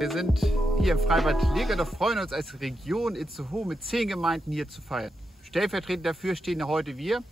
Wir sind hier im Freibad Legerdorf, freuen uns als Region Itzehoe mit zehn Gemeinden hier zu feiern. Stellvertretend dafür stehen heute wir,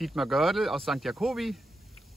Dietmar Gördel aus St. Jakobi.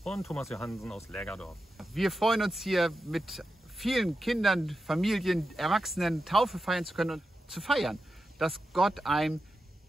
Und Thomas Johansen aus Lägerdorf. Wir freuen uns hier mit vielen Kindern, Familien, Erwachsenen Taufe feiern zu können und zu feiern, dass Gott einem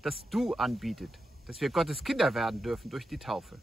das Du anbietet, dass wir Gottes Kinder werden dürfen durch die Taufe.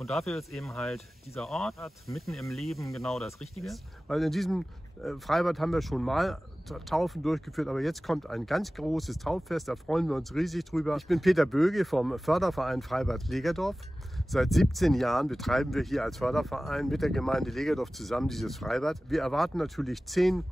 Und dafür ist eben halt dieser Ort mitten im Leben genau das Richtige. Weil in diesem äh, Freibad haben wir schon mal Taufen durchgeführt, aber jetzt kommt ein ganz großes Tauffest, da freuen wir uns riesig drüber. Ich bin Peter Böge vom Förderverein Freibad Legerdorf. Seit 17 Jahren betreiben wir hier als Förderverein mit der Gemeinde Legerdorf zusammen dieses Freibad. Wir erwarten natürlich 10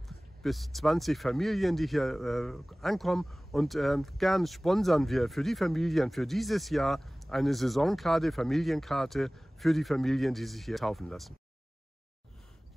bis 20 Familien, die hier äh, ankommen und äh, gern sponsern wir für die Familien für dieses Jahr eine Saisonkarte, Familienkarte für die Familien, die sich hier taufen lassen.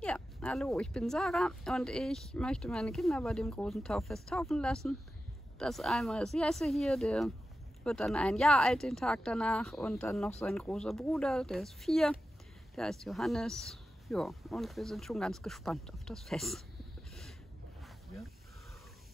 Ja, hallo, ich bin Sarah und ich möchte meine Kinder bei dem großen Tauffest taufen lassen. Das einmal ist Jesse hier, der wird dann ein Jahr alt den Tag danach und dann noch sein großer Bruder, der ist vier, der heißt Johannes. Ja, und wir sind schon ganz gespannt auf das Fest.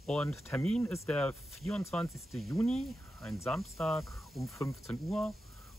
Und Termin ist der 24. Juni, ein Samstag um 15 Uhr.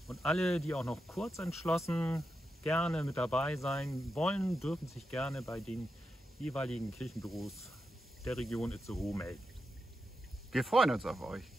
Und alle, die auch noch kurz entschlossen gerne mit dabei sein wollen, dürfen sich gerne bei den jeweiligen Kirchenbüros der Region Itzehoe melden. Wir freuen uns auf euch.